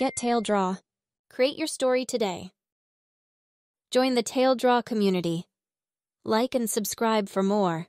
Get TaleDraw. Create your story today. Join the TaleDraw community. Like and subscribe for more.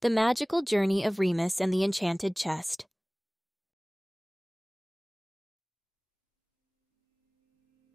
The Magical Journey of Remus and the Enchanted Chest.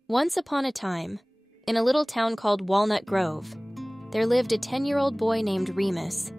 Once upon a time, in a little town called Walnut Grove, there lived a 10 year old boy named Remus.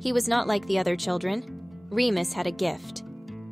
He was not like the other children. Remus had a gift.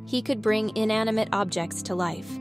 He could bring inanimate objects to life.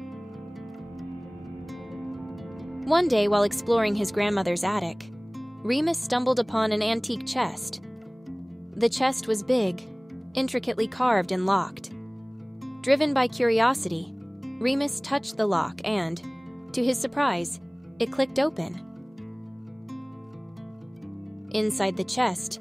One day, while exploring his grandmother's attic, Remus stumbled upon an antique chest. The chest was big, intricately carved and locked. Driven by curiosity, Remus touched the lock and, to his surprise, it clicked open. Inside the chest,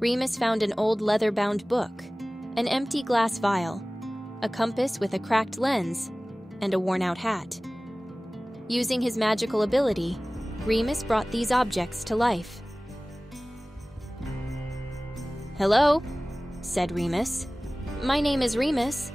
Remus found an old leather bound book, an empty glass vial, a compass with a cracked lens, and a worn out hat. Using his magical ability, Remus brought these objects to life. Hello, said Remus. My name is Remus.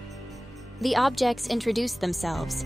The objects introduced themselves.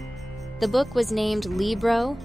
The book was named Libro,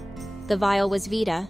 the vial was Vita,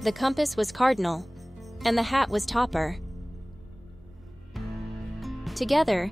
the compass was Cardinal, and the hat was Topper. Together,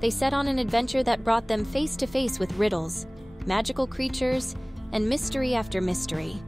they set on an adventure that brought them face to face with riddles, magical creatures, and mystery after mystery.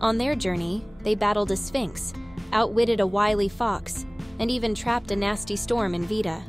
On their journey, they battled a sphinx, outwitted a wily fox, and even trapped a nasty storm in Vita.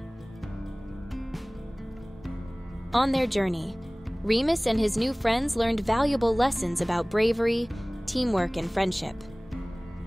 On their journey, Remus and his new friends learned valuable lessons about bravery, teamwork, and friendship.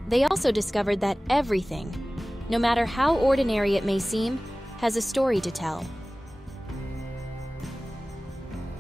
They also discovered that everything, no matter how ordinary it may seem, has a story to tell.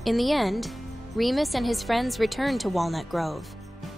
In the end, Remus and his friends returned to Walnut Grove,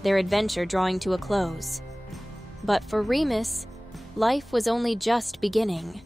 their adventure drawing to a close. But for Remus, life was only just beginning.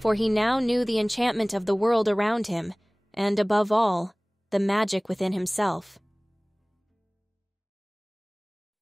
For he now knew the enchantment of the world around him, and above all, the magic within himself.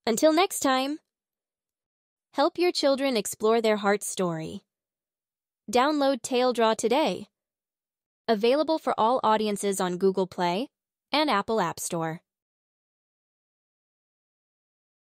Until next time, help your children explore their heart's story. Download TaleDraw today. Available for all audiences on Google Play and Apple App Store.